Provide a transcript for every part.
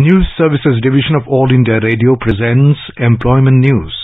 News Services Division of All India Radio presents Employment News.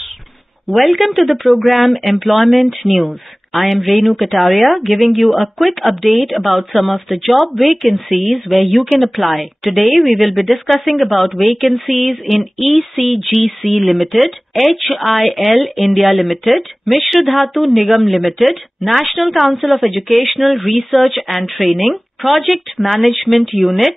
Welcome to the program Employment News. I am Renu Kataria giving you a quick update about some of the job vacancies where you can apply. Today we will be discussing about vacancies in ECGC Limited, HIL India Limited, Mishra Dhatu Nigam Limited, National Council of Educational Research and Training, Project Management Unit,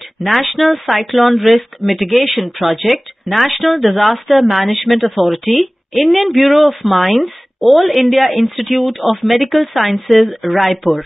National Cyclone Risk Mitigation Project, National Disaster Management Authority, Indian Bureau of Mines, All India Institute of Medical Sciences, Raipur.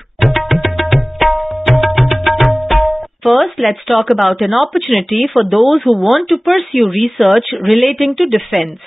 First, let's talk about an opportunity for those who want to pursue research relating to defense.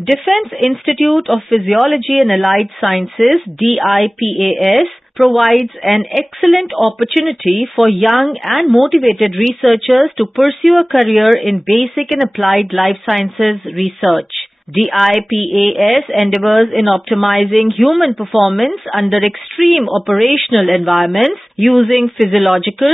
Defense Institute of Physiology and Allied Sciences, DIPAS, provides an excellent opportunity for young and motivated researchers to pursue a career in basic and applied life sciences research. DIPAS endeavors in optimizing human performance under extreme operational environments using physiological,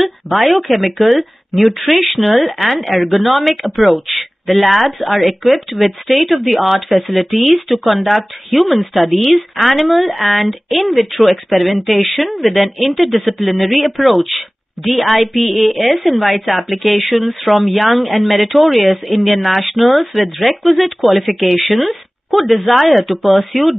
biochemical, nutritional and ergonomic approach. The labs are equipped with state-of-the-art facilities to conduct human studies, animal and in vitro experimentation with an interdisciplinary approach. DIPAS invites applications from young and meritorious Indian nationals with requisite qualifications who desire to pursue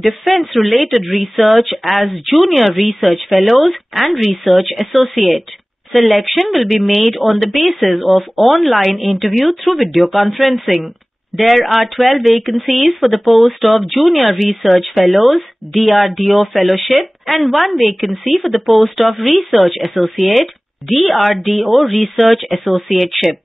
defense-related research as junior research fellows and research associate. Selection will be made on the basis of online interview through video conferencing. There are 12 vacancies for the post of Junior Research Fellows, DRDO Fellowship, and one vacancy for the post of Research Associate, DRDO Research Associateship.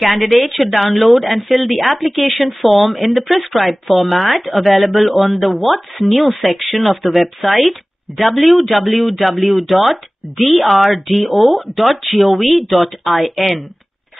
Candidates should download and fill the application form in the prescribed format available on the What's New section of the website www.drdo.gov.in.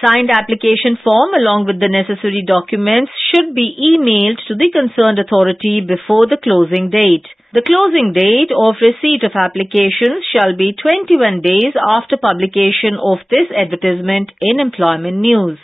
Signed application form along with the necessary documents should be emailed to the concerned authority before the closing date. The closing date of receipt of applications shall be 21 days after publication of this advertisement in Employment News.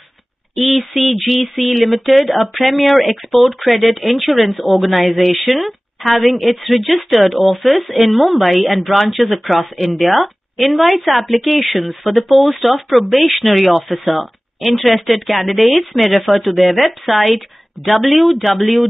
ECGC Limited, a premier export credit insurance organization, having its registered office in Mumbai and branches across India, invites applications for the post of probationary officer. Interested candidates may refer to their website www.ecgc.in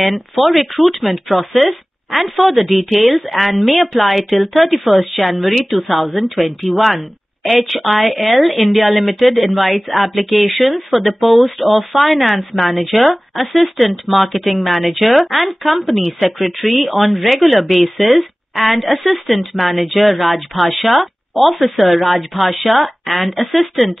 for recruitment process and further details and may apply till 31st January 2021. HIL India Limited invites applications for the post of Finance Manager, Assistant Marketing Manager and Company Secretary on regular basis and Assistant Manager Rajbhasha, Officer Rajbhasha and Assistant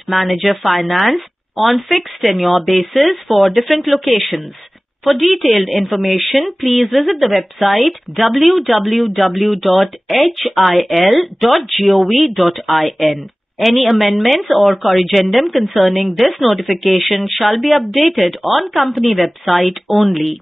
Manager Finance on fixed tenure basis for different locations. For detailed information, please visit the website www.hil.gov.in. Any amendments or corrigendum concerning this notification shall be updated on company website only.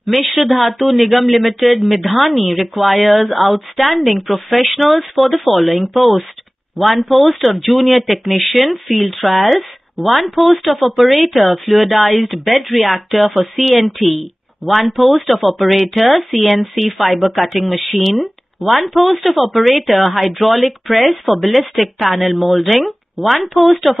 Mishra Dhatu Nigam Limited Midhani requires outstanding professionals for the following post. One post of Junior Technician Field Trials, one post of operator fluidized bed reactor for CNT, one post of operator CNC fiber cutting machine, one post of operator hydraulic press for ballistic panel molding, one post of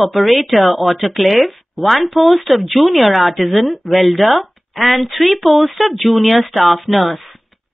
operator autoclave, one post of junior artisan welder, and three posts of junior staff nurse.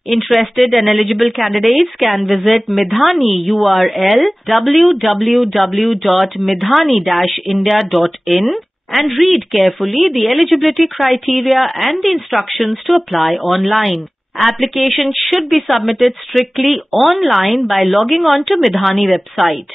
Interested and eligible candidates can visit Midhani URL www.midhani-india.in and read carefully the eligibility criteria and the instructions to apply online. Application should be submitted strictly online by logging on to Midhani website.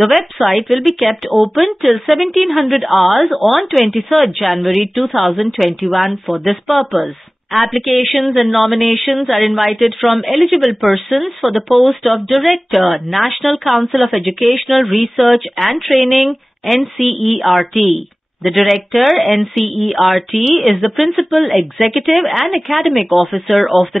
The website will be kept open till 1700 hours on 23rd January 2021 for this purpose. Applications and nominations are invited from eligible persons for the post of Director, National Council of Educational Research and Training, NCERT. The Director, NCERT, is the Principal Executive and Academic Officer of the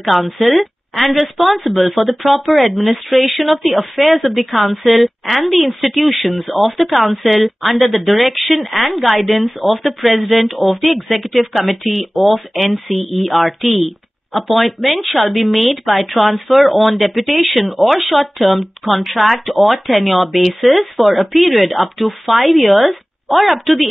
Council and responsible for the proper administration of the affairs of the Council and the institutions of the Council under the direction and guidance of the President of the Executive Committee of NCERT. Appointment shall be made by transfer on deputation or short-term contract or tenure basis for a period up to 5 years or up to the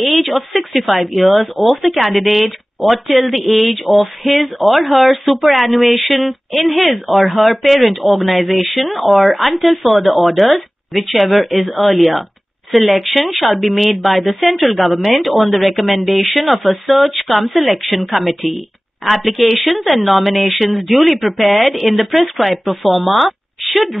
age of 65 years of the candidate or till the age of his or her superannuation in his or her parent organization or until further orders, whichever is earlier. Selection shall be made by the central government on the recommendation of a search cum selection committee. Applications and nominations duly prepared in the prescribed proforma should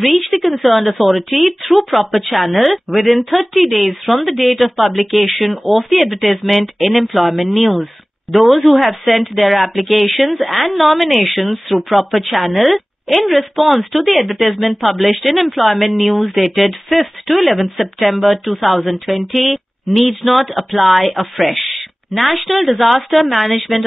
reach the concerned authority through proper channel within 30 days from the date of publication of the advertisement in Employment News. Those who have sent their applications and nominations through proper channel in response to the advertisement published in Employment News dated 5th to 11th September 2020 needs not apply afresh. National Disaster Management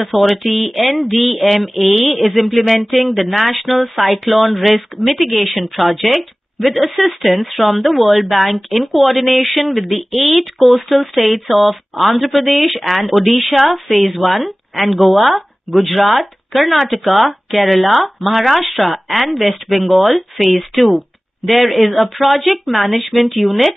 Authority NDMA is implementing the National Cyclone Risk Mitigation Project with assistance from the World Bank in coordination with the eight coastal states of Andhra Pradesh and Odisha Phase 1 and Goa, Gujarat, Karnataka, Kerala, Maharashtra and West Bengal Phase 2. There is a project management unit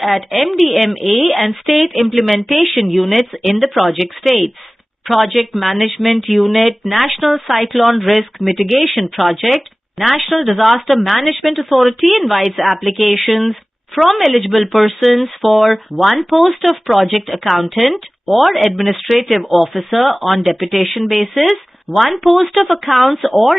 at NDMA and state implementation units in the project states. Project Management Unit National Cyclone Risk Mitigation Project National Disaster Management Authority invites applications from eligible persons for one post of project accountant or administrative officer on deputation basis one post of accounts or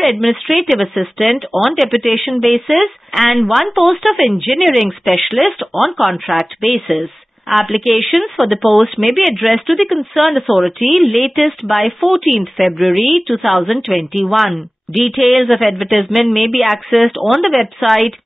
administrative assistant on deputation basis and one post of engineering specialist on contract basis. Applications for the post may be addressed to the concerned authority latest by 14th February 2021. Details of advertisement may be accessed on the website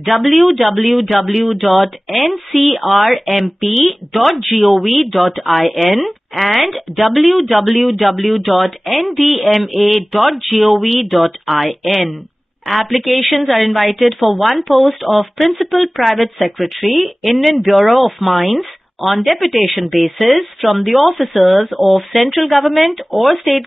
www.ncrmp.gov.in and www.ndma.gov.in. Applications are invited for one post of Principal Private Secretary, Indian Bureau of Mines, on deputation basis from the officers of central government or state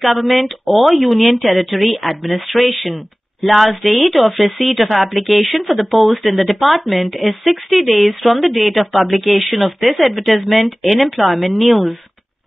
government or union territory administration. Last date of receipt of application for the post in the department is 60 days from the date of publication of this advertisement in Employment News.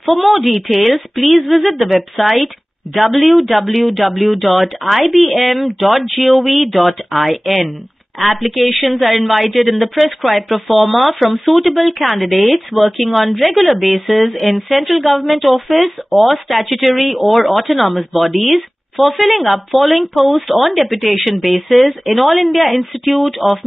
For more details, please visit the website www.ibm.gov.in. Applications are invited in the prescribed proforma from suitable candidates working on regular basis in central government office or statutory or autonomous bodies for filling up following post on deputation basis in All India Institute of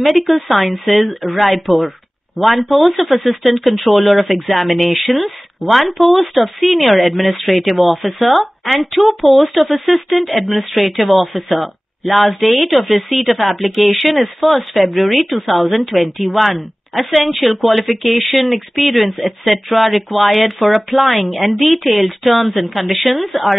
Medical Sciences, Raipur. One post of Assistant Controller of Examinations, one post of Senior Administrative Officer, and two posts of Assistant Administrative Officer. Last date of receipt of application is 1st February 2021 essential qualification, experience, etc. required for applying and detailed terms and conditions are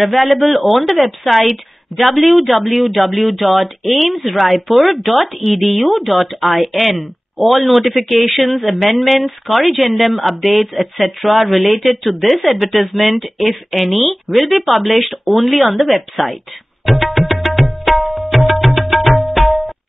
available on the website www.aiimsraipur.edu.in. All notifications, amendments, corrigendum, updates, etc. related to this advertisement, if any, will be published only on the website.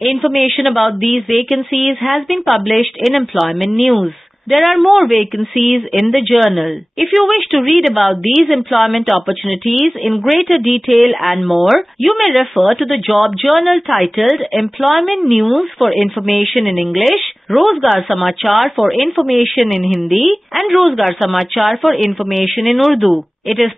Information about these vacancies has been published in Employment News. There are more vacancies in the journal. If you wish to read about these employment opportunities in greater detail and more, you may refer to the job journal titled Employment News for Information in English, Rozgar Samachar for Information in Hindi, and Rozgar Samachar for Information in Urdu. It is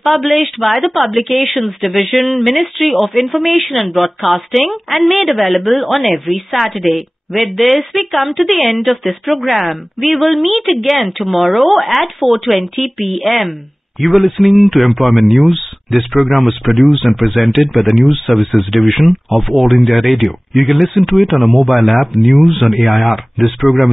published by the Publications Division, Ministry of Information and Broadcasting and made available on every Saturday. With this, we come to the end of this program. We will meet again tomorrow at 4.20 p.m. You were listening to Employment News. This program was produced and presented by the News Services Division of All India Radio. You can listen to it on a mobile app, News on AIR. This program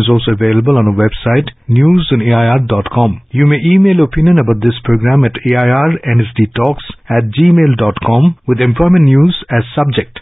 is also available on our website, newsonair.com. You may email opinion about this program at airnsdtalks at gmail.com with Employment News as subject.